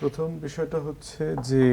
প্রথম বিষয়টা হচ্ছে যে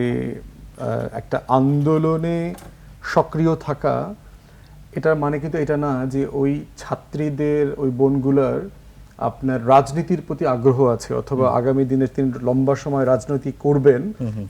একটা আন্দোলনে সক্রিয় থাকা এটার মানে কিন্তু এটা না যে ওই ছাত্রীদের ওই বোনগুলার আপনার রাজনীতির প্রতি আগ্রহ আছে অথবা আগামী দিনে তিনি লম্বা সময় রাজনীতি করবেন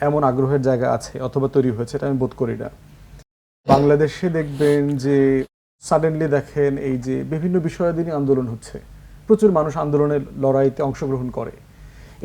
এমন আগ্রহের জায়গা আছে অথবা তৈরি হয়েছে এটা আমি বোধ করি না। বাংলাদেশে দেখবেন যে সাডেনলি দেখেন এই যে বিভিন্ন বিষয়াদি নিয়ে আন্দোলন হচ্ছে। প্রচুর মানুষ আন্দোলনের লড়াইতে অংশগ্রহণ করে।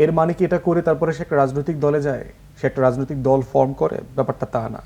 এর মানে কি এটা করে তারপরে সে একটা রাজনৈতিক দলে যায়? সে একটা রাজনৈতিক দল ফর্ম করে? ব্যাপারটা তা না।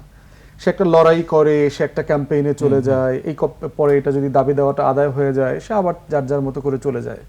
সে একটা লড়াই করে সে একটা ক্যাম্পেইনে চলে যায় এই পরে এটা যদি দাবি দেওয়াটা আদায় হয়ে যায় সে আবার যার যার মতো করে চলে যায়।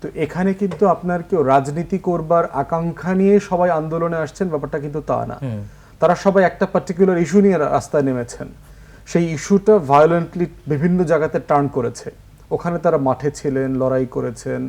তো এখানে কিন্তু আপনার কেউ রাজনীতি করবার আকাঙ্ক্ষা নিয়ে সবাই আন্দোলনে আসছেন ব্যাপারটা কিন্তু তা না। তারা সবাই একটা পার্টিকুলার ইস্যু নিয়ে রাস্তায় নেমেছেন। সেই ইস্যুটা ভায়োলেন্টলি বিভিন্ন জায়গাতে টার্ন করেছে। ওখানে তারা মাঠে ছিলেন লড়াই করেছেন।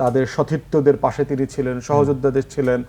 তাদের সতীর্থদের পাশে তিনি ছিলেন সহযোদ্ধাদের ছিলেন।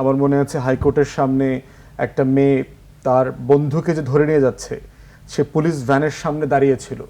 আমার মনে আছে হাইকোর্টের সামনে একটা মেয়ে তার বন্ধুকে যে ধরে নিয়ে যাচ্ছে সে পুলিশ ভ্যানের সামনে দাঁড়িয়েছিল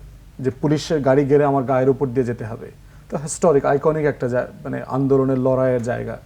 যে পুলিশের গাড়ি গেলে আমার গায়ের উপর দিয়ে যেতে হবে। তো হিস্টোরিক আইকনিক একটা মানে আন্দোলনের লড়াইয়ের জায়গা।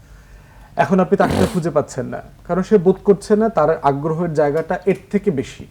এখন আপনি তাকে খুঁজে পাচ্ছেন না কারণ সে বোধ করছে না তার আগ্রহের জায়গাটা এর থেকে বেশি।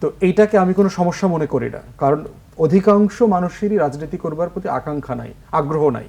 তো এইটাকে আমি কোনো সমস্যা মনে করি না কারণ অধিকাংশ মানুষেরই রাজনীতি করবার প্রতি আকাঙ্ক্ষা নাই আগ্রহ নাই।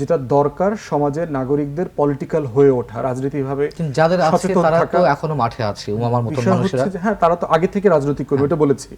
যেটা দরকার সমাজের নাগরিকদের পলিটিক্যাল হয়ে ওঠা রাজনীতিভাবে যাদের আছে তারা তো এখনও মাঠে আছে উমামার মতো মানুষেরা। হ্যাঁ তারা তো আগে থেকে রাজনীতি করবে এটা বলেছি।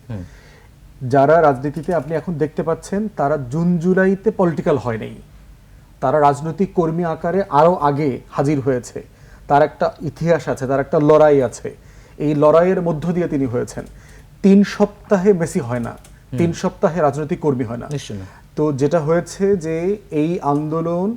যারা রাজনীতিতে আপনি এখন দেখতে পাচ্ছেন তারা জুন জুলাইতে পলিটিক্যাল হয় নাই। তারা রাজনৈতিক কর্মী আকারে আরও আগে হাজির হয়েছে। তার একটা ইতিহাস আছে তার একটা লড়াই আছে। এই লড়াইয়ের মধ্য দিয়ে তিনি হয়েছেন। তিন সপ্তাহে বেশি হয় না। তিন সপ্তাহে রাজনৈতিক কর্মী হয় না। তো যেটা হয়েছে যে এই আন্দোলন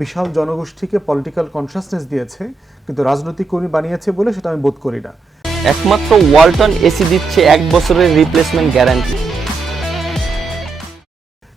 বিশাল জনগোষ্ঠীকে পলিটিক্যাল কনসাসনেস দিয়েছে কিন্তু রাজনৈতিক কর্মী বানিয়েছে বলে সেটা আমি বোধ করি না। একমাত্র ওয়ালটন এসি দিচ্ছে এক বছরের রিপ্লেসমেন্ট গ্যারান্টি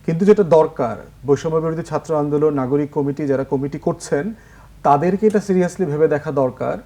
কিন্তু যেটা দরকার বৈষম্য বিরোধী ছাত্র আন্দোলন নাগরিক কমিটি যারা কমিটি করছেন তাদেরকে এটা সিরিয়াসলি ভেবে দেখা দরকার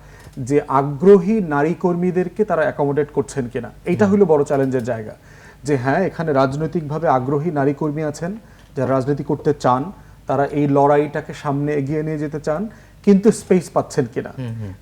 যে আগ্রহী নারী কর্মীদেরকে তারা অ্যাকোমোডেট করছেন কিনা। এইটা হলো বড় চ্যালেঞ্জের জায়গা। যে হ্যাঁ এখানে রাজনৈতিকভাবে আগ্রহী নারী কর্মী আছেন যারা রাজনীতি করতে চান তারা এই লড়াইটাকে সামনে এগিয়ে নিয়ে যেতে চান কিন্তু স্পেস পাচ্ছেন কিনা?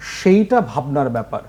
সেইটা ভাবনার ব্যাপার।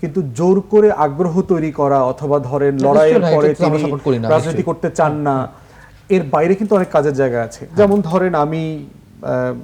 কিন্তু জোর করে আগ্রহ তৈরি করা অথবা ধরেন লড়াইয়ের পরে তিনি রাজনীতি করতে চান না এর বাইরে কিন্তু অনেক কাজের জায়গা আছে। যেমন ধরেন আমি আহ,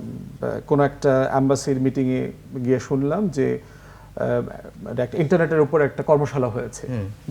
কোনো একটা অ্যাম্বাসির মিটিংয়ে গিয়ে শুনলাম যে একটা ইন্টারনেটের উপর একটা কর্মশালা হয়েছে।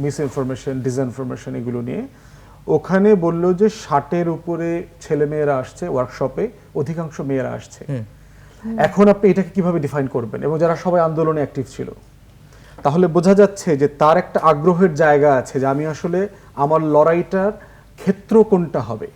মিস ইনফরমেশন ডিসইনফরমেশন এগুলো নিয়ে। ওখানে বলল যে ষাটের উপরে ছেলে মেয়েরা আসছে ওয়ার্কশপে অধিকাংশ মেয়েরা আসছে। এখন আপনি এটাকে কীভাবে ডিফাইন করবেন? এবং যারা সবাই আন্দোলনে অ্যাক্টিভ ছিল তাহলে বোঝা যাচ্ছে যে তার একটা আগ্রহের জায়গা আছে যে আমি আসলে আমার লড়াইটার ক্ষেত্র কোনটা হবে।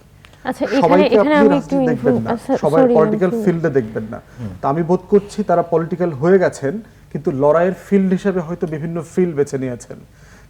আচ্ছা সবাইকে আপনি রাজনীতি দেখবেন না। আচ্ছা, সবাই পলিটিক্যাল ফিল্ডে দেখবেন না। তা আমি বোধ করছি তারা পলিটিক্যাল হয়ে গেছেন কিন্তু লড়াইয়ের ফিল্ড হিসেবে হয়তো বিভিন্ন ফিল্ড বেছে নিয়েছেন।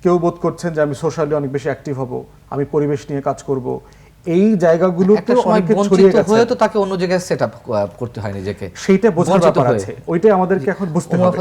কেউ বোধ করছেন যে আমি সোশ্যালি অনেক বেশি অ্যাক্টিভ হব আমি পরিবেশ নিয়ে কাজ করব। এই জায়গাগুলো তো অনেক ছড়িয়ে গেছে। হয়ে তো তাকে অন্য জায়গায় সেটআপ করতে হয় নিজেকে। সেইটা বোঝার ব্যাপার আছে। ওইটাই আমাদেরকে এখন বুঝতে হবে।